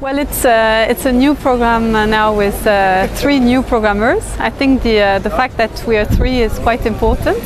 Well, it's, uh, it's a new program uh, now with uh, three new programmers. I think the, uh, the fact that we are three is quite important.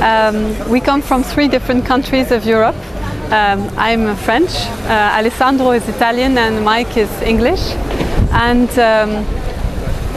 Um, we come from three different countries of Europe. Um, I'm French, uh, Alessandro is Italian, and Mike is English. And um,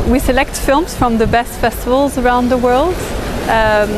we select films from the best festivals around the world um,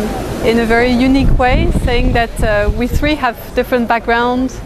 in a very unique way, saying that uh, we three have different backgrounds,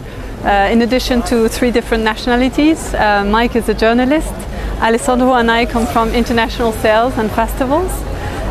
uh, in addition to three different nationalities. Uh, Mike is a journalist, Alessandro and I come from international sales and festivals.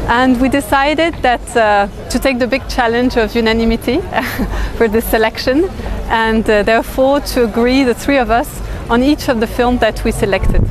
And we decided that uh, to take the big challenge of unanimity for this selection and uh, therefore to agree, the three of us, on each of the films that we selected.